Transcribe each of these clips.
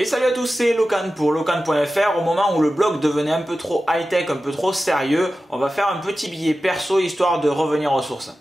Et salut à tous, c'est Locan pour locan.fr. Au moment où le blog devenait un peu trop high-tech, un peu trop sérieux, on va faire un petit billet perso histoire de revenir aux sources.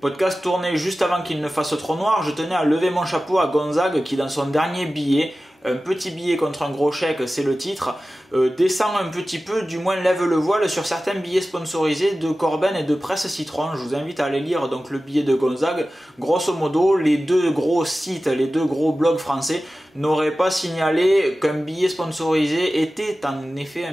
Podcast tourné juste avant qu'il ne fasse trop noir, je tenais à lever mon chapeau à Gonzague qui dans son dernier billet un petit billet contre un gros chèque, c'est le titre, euh, descend un petit peu, du moins lève le voile sur certains billets sponsorisés de Corben et de Presse Citron. Je vous invite à aller lire donc le billet de Gonzague. Grosso modo, les deux gros sites, les deux gros blogs français n'auraient pas signalé qu'un billet sponsorisé était en effet un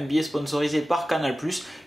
billet sponsorisé par Canal+,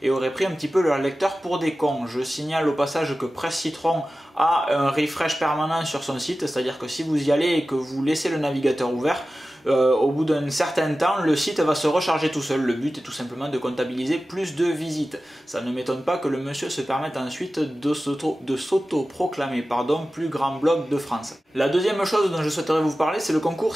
et auraient pris un petit peu leur lecteur pour des cons. Je signale au passage que Presse Citron a un refresh permanent sur son site, c'est-à-dire que si vous y allez et que vous laissez le navigateur ouvert, euh, au bout d'un certain temps, le site va se recharger tout seul. Le but est tout simplement de comptabiliser plus de visites. Ça ne m'étonne pas que le monsieur se permette ensuite de s'auto-proclamer plus grand blog de France. La deuxième chose dont je souhaiterais vous parler, c'est le concours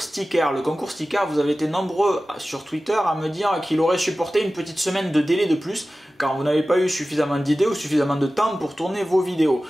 sticker. Le concours sticker, vous avez été nombreux sur Twitter à me dire qu'il aurait supporté une petite semaine de délai de plus car vous n'avez pas eu suffisamment d'idées ou suffisamment de temps pour tourner vos vidéos.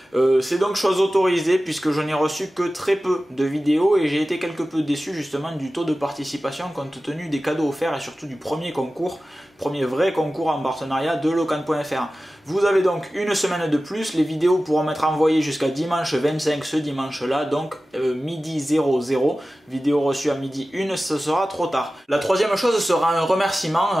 Euh, c'est donc chose autorisée puisque je n'ai reçu que très peu de vidéos et j'ai été quelque peu déçu justement du taux de participation compte tenu des cadeaux offerts et surtout du premier concours, premier vrai concours en partenariat de locan.fr. Vous avez donc une semaine de plus, les vidéos pourront être envoyées jusqu'à dimanche 25 ce dimanche là, donc euh, midi 00, vidéo reçue à midi 1, ce sera trop tard. La troisième chose sera un remerciement, un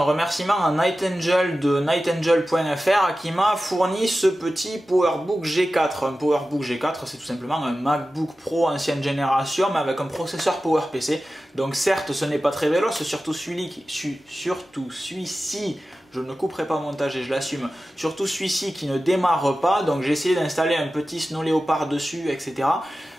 remerciement à Nightingale de nightangel.fr qui m'a fourni ce petit PowerBook G4 un PowerBook G4, c'est tout simplement un MacBook Pro ancienne génération, mais avec un processeur PowerPC. Donc certes, ce n'est pas très véloce, surtout celui-ci, surtout celui-ci, je ne couperai pas montage et je l'assume, surtout celui-ci qui ne démarre pas, donc j'ai essayé d'installer un petit Snow Leopard dessus, etc.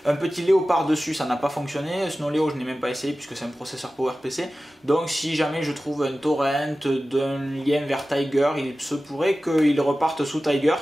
Un petit Léopard dessus, ça n'a pas fonctionné, Snow Leo, je n'ai même pas essayé puisque c'est un processeur PowerPC. Donc si jamais je trouve un torrent d'un lien vers Tiger, il se pourrait qu'il reparte sous Tiger.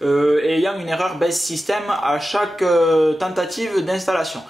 Euh, ayant une erreur base system à chaque euh, tentative d'installation.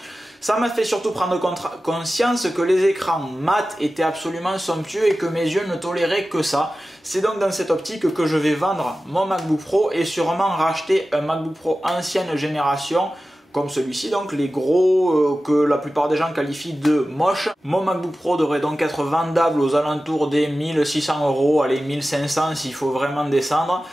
Ça m'a fait surtout prendre conscience que les écrans mat étaient absolument somptueux et que mes yeux ne toléraient que ça. C'est donc dans cette optique que je vais vendre mon MacBook Pro et sûrement racheter un MacBook Pro ancienne génération comme celui-ci, donc les gros euh, que la plupart des gens qualifient de moches. Mon MacBook Pro devrait donc être vendable aux alentours des 1600 euros, allez 1500 s'il faut vraiment descendre.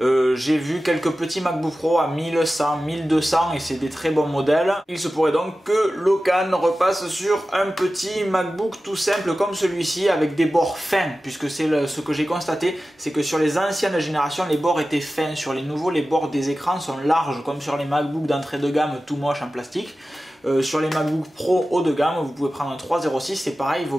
Euh, j'ai vu quelques petits MacBook Pro à 1100, 1200 et c'est des très bons modèles. Il se pourrait donc que Locan repasse sur un petit MacBook tout simple comme celui-ci avec des bords fins puisque c'est ce que j'ai constaté, c'est que sur les anciennes générations les bords étaient fins, sur les nouveaux les bords des écrans sont larges comme sur les MacBook d'entrée de gamme tout moche en plastique. Euh, sur les MacBook Pro haut de gamme, vous pouvez prendre un 306, c'est pareil, vos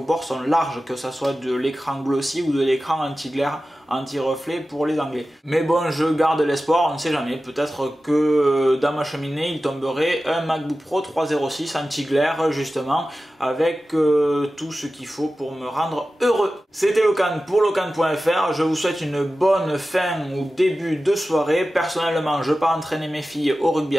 bords sont larges, que ce soit de l'écran glossy ou de l'écran anti-glaire anti-reflet pour les anglais. Mais bon, je garde l'espoir, on ne sait jamais. Peut-être que euh, dans ma cheminée, il tomberait un MacBook Pro 306 anti-glaire, justement, avec euh, tout ce qu'il faut pour me rendre heureux. C'était Locan pour Locan.fr. Je vous souhaite une bonne fin ou début de soirée. Personnellement, je pars entraîner mes filles au rugby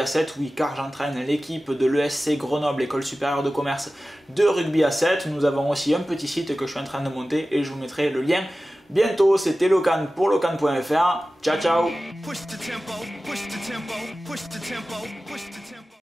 à 7. Oui, car j'entraîne l'équipe de l'ESC Grenoble, École supérieure de commerce de rugby à 7. Nous avons aussi un petit site que je suis en train de monter et je vous mettrai le lien bientôt. C'était Locan pour locan.fr. Ciao ciao